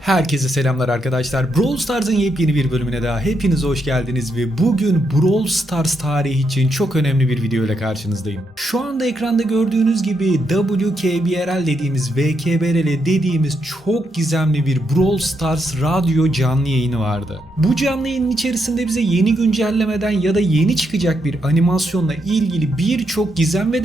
Herkese selamlar arkadaşlar. Brawl Stars'ın yepyeni bir bölümüne daha hepiniz hoş geldiniz ve bugün Brawl Stars tarihi için çok önemli bir video ile karşınızdayım. Şu anda ekranda gördüğünüz gibi WKBRL dediğimiz VKBRL dediğimiz çok gizemli bir Brawl Stars radyo canlı yayını vardı. Bu canlı yayının içerisinde bize yeni güncellemeden ya da yeni çıkacak bir animasyonla ilgili birçok gizem ve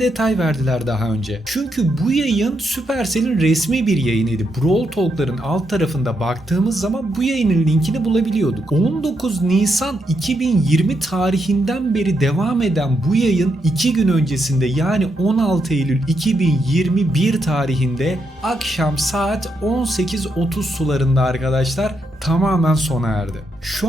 detay verdiler daha önce. Çünkü bu yayın Supercell'in resmi bir yayınıydı. Brawl Talk'ların alt tarafında baktığımız zaman bu yayının linkini bulabiliyorduk. 19 Nisan 2020 tarihinden beri devam eden bu yayın 2 gün öncesinde yani 16 Eylül 2021 tarihinde akşam saat 18.30 sularında arkadaşlar tamamen sona erdi. Şu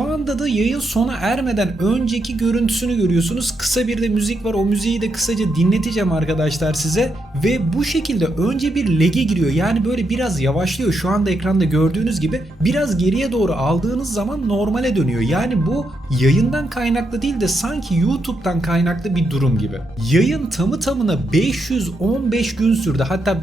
anda da yayın sona ermeden önceki görüntüsünü görüyorsunuz. Kısa bir de müzik var. O müziği de kısaca dinleteceğim arkadaşlar size. Ve bu şekilde önce bir leg'e giriyor. Yani böyle biraz yavaşlıyor. Şu anda ekranda gördüğünüz gibi biraz geriye doğru aldığınız zaman normale dönüyor. Yani bu yayından kaynaklı değil de sanki YouTube'dan kaynaklı bir durum gibi. Yayın tamı tamına 515 gün sürdü. Hatta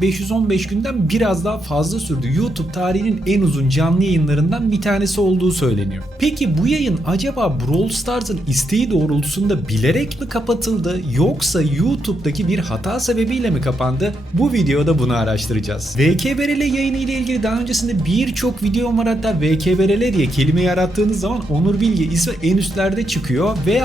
515 günden biraz daha fazla sürdü. YouTube tarihinin en uzun canlı yayınlarından bir tanesi olduğu söyleniyor. Peki bu yayın acaba Brawl Stars'ın isteği doğrultusunda bilerek mi kapatıldı yoksa YouTube'daki bir hata sebebiyle mi kapandı? Bu videoda bunu araştıracağız. VKBRL yayını ile ilgili daha öncesinde birçok videom var hatta VKBRL diye kelimeyi arattığınız zaman Onur Bilge ismi en üstlerde çıkıyor ve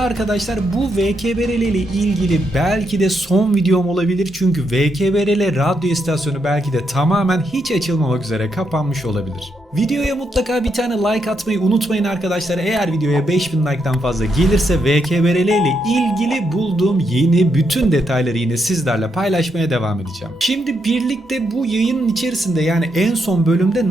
arkadaşlar bu VKBRL ile ilgili belki de son videom olabilir çünkü VKBRL radyo istasyonu belki de tamamen hiç açılmamak üzere kapanmış olabilir. Videoya mutlaka bir tane like atmayı unutmayın arkadaşlar. Eğer videoya 5000 like'tan fazla gelirse VKBRL ile ilgili bulduğum yeni bütün detayları yine sizlerle paylaşmaya devam edeceğim. Şimdi birlikte bu yayının içerisinde yani en son bölümde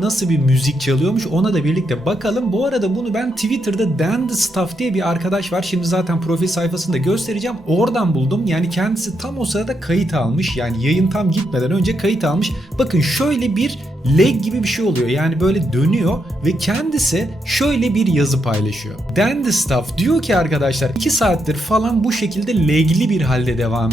nasıl bir müzik çalıyormuş ona da birlikte bakalım. Bu arada bunu ben Twitter'da Dandy Stuff diye bir arkadaş var. Şimdi zaten profil sayfasında göstereceğim. Oradan buldum. Yani kendisi tam o sırada kayıt almış. Yani yayın tam gitmeden önce kayıt almış. Bakın şöyle bir leg gibi bir şey oluyor. Yani böyle dönüyor ve kendisi şöyle bir yazı paylaşıyor. Dandy Stuff diyor ki arkadaşlar 2 saattir falan bu şekilde legli bir halde devam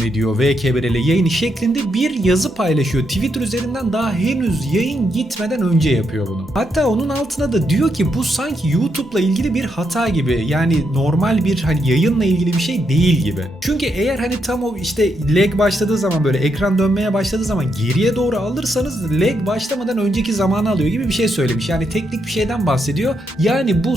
ediyor VKBRL yayını şeklinde bir yazı paylaşıyor. Twitter üzerinden daha henüz yayın gitmeden önce yapıyor bunu. Hatta onun altına da diyor ki bu sanki YouTube'la ilgili bir hata gibi. Yani normal bir hani yayınla ilgili bir şey değil gibi. Çünkü eğer hani tam o işte leg başladığı zaman böyle ekran dönmeye başladığı zaman geriye doğru alırsanız leg başlamadan önceki zamanı alıyor gibi bir şey söylemiş. Yani teknik bir şeyden bahsediyor. Yani bu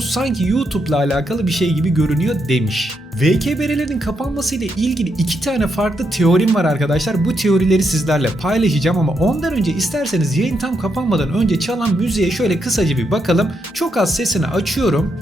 sanki YouTube'la alakalı bir şey gibi görünüyor demiş. VKBR'lerin kapanması ile ilgili iki tane farklı teorim var arkadaşlar. Bu teorileri sizlerle paylaşacağım ama ondan önce isterseniz yayın tam kapanmadan önce çalan müziğe şöyle kısaca bir bakalım. Çok az sesini açıyorum.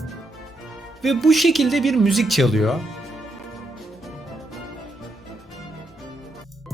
Ve bu şekilde bir müzik çalıyor.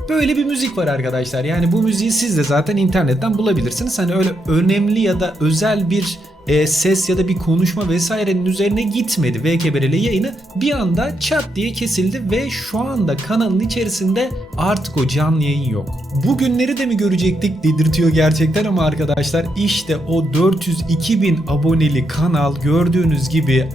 Böyle bir müzik var arkadaşlar. Yani bu müziği siz de zaten internetten bulabilirsiniz. Hani öyle önemli ya da özel bir e, ses ya da bir konuşma vesairenin üzerine gitmedi VKBRL yayını bir anda çat diye kesildi ve şu anda kanalın içerisinde artık o canlı yayın yok. Bugünleri de mi görecektik dedirtiyor gerçekten ama arkadaşlar işte o 402 bin aboneli kanal gördüğünüz gibi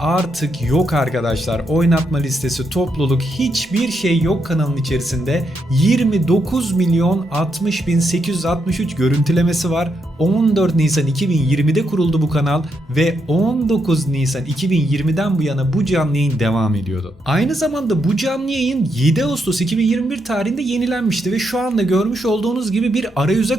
artık yok arkadaşlar. Oynatma listesi, topluluk hiçbir şey yok kanalın içerisinde. 29 milyon 60 bin 863 görüntülemesi var. 14 Nisan 2020'de kuruldu bu kanal ve 19 Nisan 2020'den bu yana bu canlı yayın devam ediyordu. Aynı zamanda bu canlı yayın 7 Ağustos 2021 tarihinde yenilenmişti ve şu anda görmüş olduğunuz gibi bir arayüze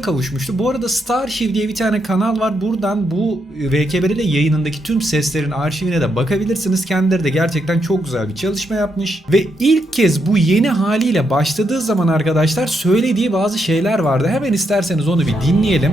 kavuşmuştu. Bu arada Starshiv diye bir tane kanal var. Buradan bu VKBRL yayınındaki tüm seslerin arşivine de bakabilirsiniz. Kendileri de gerçekten çok güzel bir çalışma yapmış. Ve ilk kez bu yeni haliyle başladığı zaman arkadaşlar söylediği bazı şeyler vardı. Hemen isterseniz onu bir dinleyelim.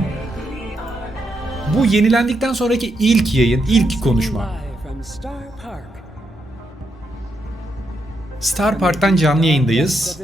Bu yenilendikten sonraki ilk yayın, ilk konuşma. Star Park. Star Park'tan canlı yayındayız.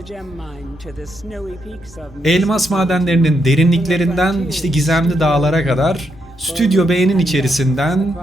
Elmas madenlerinin derinliklerinden işte gizemli dağlara kadar Stüdyo B'nin içerisinden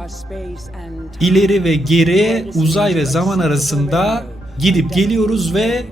ileri ve geri uzay ve zaman arasında gidip geliyoruz ve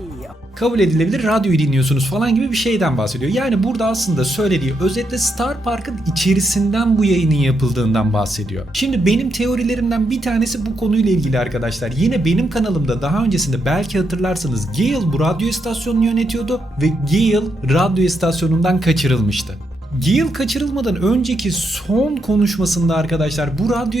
kabul edilebilir radyoyu dinliyorsunuz falan gibi bir şeyden bahsediyor. Yani burada aslında söylediği özetle Star Park'ın içerisinden bu yayının yapıldığından bahsediyor. Şimdi benim teorilerimden bir tanesi bu konuyla ilgili arkadaşlar. Yine benim kanalımda daha öncesinde belki hatırlarsınız Gale bu radyo istasyonunu yönetiyordu ve Gale radyo istasyonundan kaçırılmıştı. Gale kaçırılmadan önceki son konuşmasında arkadaşlar bu radyo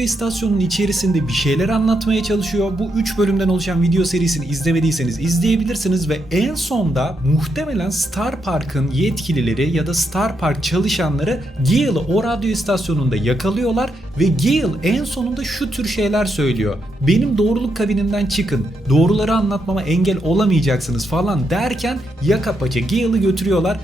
istasyonunun içerisinde bir şeyler anlatmaya çalışıyor. Bu 3 bölümden oluşan video serisini izlemediyseniz izleyebilirsiniz ve en sonda muhtemelen Star Park'ın yetkilileri ya da Star Park çalışanları Gale'ı o radyo istasyonunda yakalıyorlar ve Gale en sonunda şu tür şeyler söylüyor. Benim doğruluk kabinimden çıkın. Doğruları anlatmama engel olamayacaksınız falan derken yaka paça Gale'ı götürüyorlar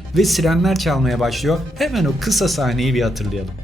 ve sirenler çalmaya başlıyor. Hemen o kısa sahneyi bir hatırlayalım.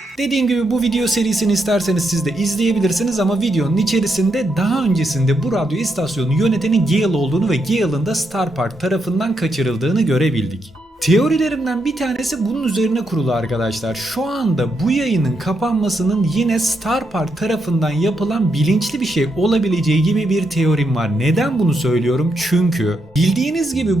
Dediğim gibi bu video serisini isterseniz siz de izleyebilirsiniz ama videonun içerisinde daha öncesinde bu radyo istasyonu yönetenin Gale olduğunu ve Gale'ın da Star Park tarafından kaçırıldığını görebildik. Teorilerimden bir tanesi bunun üzerine kurulu arkadaşlar. Şu anda bu yayının kapanmasının yine Star Park tarafından yapılan bilinçli bir şey olabileceği gibi bir teorim var. Neden bunu söylüyorum? Çünkü bildiğiniz gibi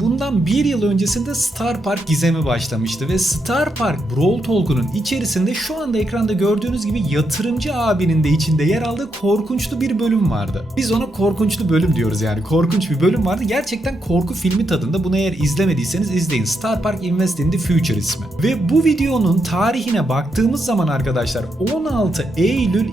bundan bir yıl öncesinde Star Park gizemi başlamıştı ve Star Park Brawl Talk'unun içerisinde şu anda ekranda gördüğünüz gibi yatırımcı abinin de içinde yer aldığı korkunçlu bir bölüm vardı. Biz ona korkunçlu bölüm diyoruz yani. Korkunç bir bölüm vardı. Gerçekten korku filmi tadında. Bunu eğer izlemediyseniz izleyin. Star Park Invest in the Future ismi. Ve bu videonun tarihine baktığımız zaman arkadaşlar 16 Eylül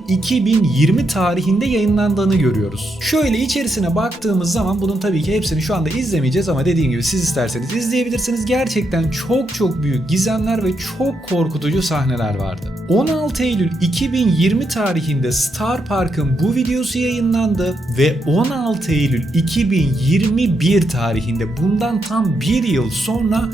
2020 tarihinde yayınlandığını görüyoruz. Şöyle içerisine baktığımız zaman bunun tabii ki hepsini şu anda izlemeyeceğiz ama dediğim gibi siz isterseniz izleyebilirsiniz. Gerçekten çok çok büyük gizemler ve çok korkutucu sahneler vardı. 16 Eylül 2020 tarihinde Star Park'ın bu videosu yayınlandı ve 16 Eylül 2021 tarihinde bundan tam bir yıl sonra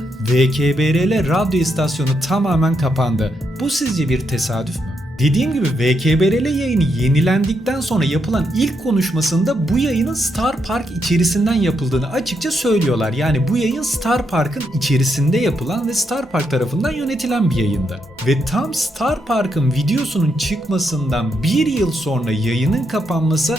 VKBRL radyo istasyonu tamamen kapandı. Bu sizce bir tesadüf mü? Dediğim gibi VKBRL yayını yenilendikten sonra yapılan ilk konuşmasında bu yayının Star Park içerisinden yapıldığını açıkça söylüyorlar. Yani bu yayın Star Park'ın içerisinde yapılan ve Star Park tarafından yönetilen bir yayındı. Ve tam Star Park'ın videosunun çıkmasından bir yıl sonra yayının kapanması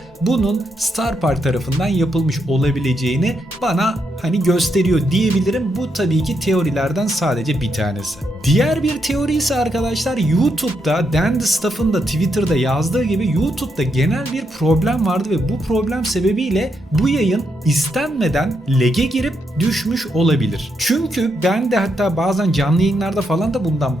bunun Star Park tarafından yapılmış olabileceğini bana hani gösteriyor diyebilirim. Bu tabii ki teorilerden sadece bir tanesi. Diğer bir teori ise arkadaşlar YouTube'da Dan the Stuff'ın da Twitter'da yazdığı gibi YouTube'da genel bir problem vardı ve bu problem sebebiyle bu yayın istenmeden lege girip düşmüş olabilir. Çünkü ben de hatta bazen canlı yayınlarda falan da bundan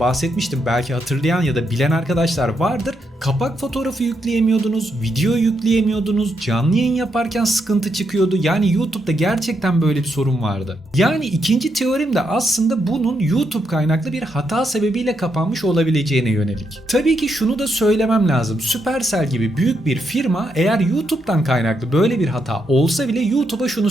bahsetmiştim. Belki hatırlayan ya da bilen arkadaşlar vardır. Kapak fotoğrafı yükleyemiyordunuz, video yükleyemiyordunuz, canlı yayın yaparken sıkıntı çıkıyordu. Yani YouTube'da gerçekten böyle bir sorun vardı. Yani ikinci teorim de aslında bunun YouTube kaynaklı bir hata sebebiyle kapanmış olabileceğine yönelik. Tabii ki şunu da söylemem lazım. Supercell gibi büyük bir firma eğer YouTube'dan kaynaklı böyle bir hata olsa bile YouTube'a şunu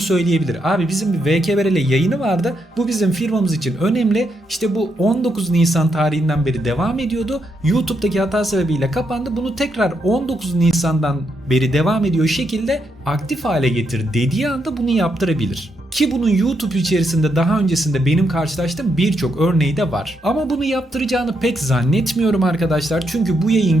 söyleyebilir. Abi bizim bir VKBRL yayını vardı. Bu bizim firmamız için önemli. İşte bu 19 Nisan tarihinden beri devam ediyordu. YouTube'daki hata sebebiyle kapandı. Bunu tekrar 19 Nisan'dan beri devam ediyor şekilde aktif hale getir dediği anda bunu yaptırabilir. Ki bunun YouTube içerisinde daha öncesinde benim karşılaştığım birçok örneği de var. Ama bunu yaptıracağını pek zannetmiyorum arkadaşlar. Çünkü bu yayın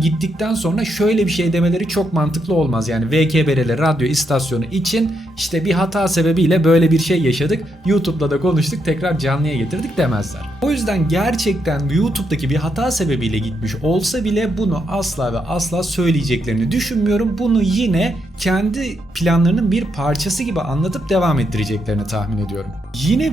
gittikten sonra şöyle bir şey demeleri çok mantıklı olmaz. Yani VKBRL radyo istasyonu için işte bir hata sebebiyle böyle bir şey yaşadık. YouTube'da da konuştuk tekrar canlıya getirdik demezler. O yüzden gerçekten YouTube'daki bir hata sebebiyle gitmiş olsa bile bunu asla ve asla söyleyeceklerini düşünmüyorum. Bunu yine kendi planlarının bir parçası gibi anlatıp devam ettireceklerini tahmin ediyorum. Yine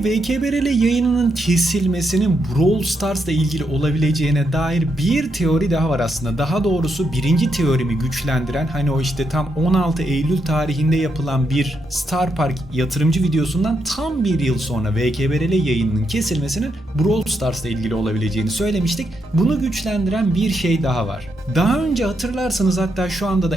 VKBRL yayınının kesilmesinin Brawl Stars'la ilgili olabileceğine dair bir teori daha var aslında. Daha doğrusu birinci teorimi güçlendiren hani o işte tam 16 Eylül tarihinde yapılan bir Star Park yatırımcı videosundan tam bir yıl sonra VKBRL yayınının kesilmesinin Brawl Stars'la ilgili olabileceğini söylemiştik. Bunu güçlendiren bir şey daha var. Daha önce hatırlarsanız hatta şu anda da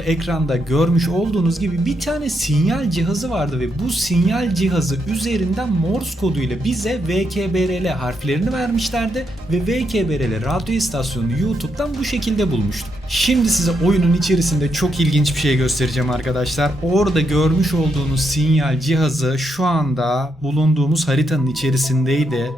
ekranda görmüş olduğunuz gibi bir tane sinyal cihazı vardı ve bu sinyal cihazı üzerinden Morse koduyla bize VKBRL harflerini vermişlerdi ve VKBRL radyo istasyonunu YouTube'dan bu şekilde bulmuştuk. Şimdi size oyunun içerisinde çok ilginç bir şey göstereceğim arkadaşlar. Orada görmüş olduğunuz sinyal cihazı şu anda bulunduğumuz haritanın içerisindeydi.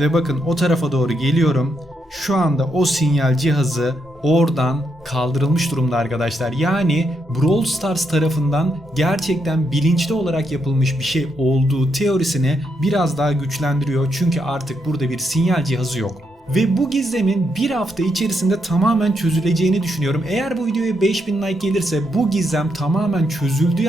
Ve bakın o tarafa doğru geliyorum. Şu anda o sinyal cihazı oradan kaldırılmış durumda arkadaşlar. Yani Brawl Stars tarafından gerçekten bilinçli olarak yapılmış bir şey olduğu teorisini biraz daha güçlendiriyor. Çünkü artık burada bir sinyal cihazı yok. Ve bu gizlemin bir hafta içerisinde tamamen çözüleceğini düşünüyorum. Eğer bu videoya 5000 like gelirse bu gizem tamamen çözüldüğü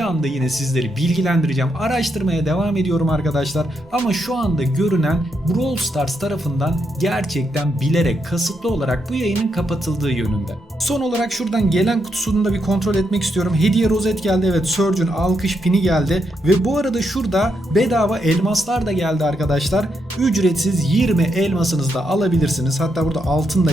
anda yine sizleri bilgilendireceğim. Araştırmaya devam ediyorum arkadaşlar. Ama şu anda görünen Brawl Stars tarafından gerçekten bilerek kasıtlı olarak bu yayının kapatıldığı yönünde. Son olarak şuradan gelen kutusunu da bir kontrol etmek istiyorum. Hediye rozet geldi. Evet Surge'ün alkış pini geldi. Ve bu arada şurada bedava elmaslar da geldi arkadaşlar. Ücretsiz 20 elmasınızı da alabilirsiniz. Hatta burada altın da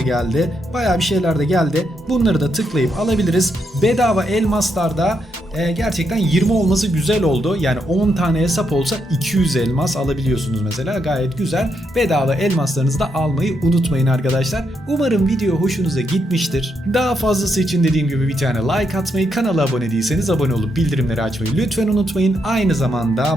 geldi. Bayağı bir şeyler de geldi. Bunları da tıklayıp alabiliriz. Bedava elmaslar da e, gerçekten 20 olması güzel oldu. Yani 10 tane hesap olsa 200 elmas alabiliyorsunuz mesela. Gayet güzel. Bedava elmaslarınızı da almayı unutmayın arkadaşlar. Umarım video hoşunuza gitmiştir. Daha fazlası için dediğim gibi bir tane like atmayı, kanala abone değilseniz abone olup bildirimleri açmayı lütfen unutmayın. Aynı zamanda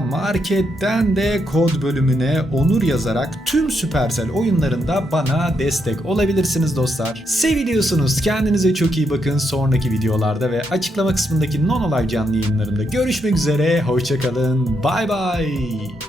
marketten de kod bölümüne onur yazarak tüm Supercell oyunlarında bana destek olabilirsiniz dostlar. Seviliyorsunuz. Kendinize çok iyi bakın. Sonraki videolarda ve açıklama kısmındaki Nonolive canlı yayınlarında görüşmek üzere. Hoşçakalın. Bay bay.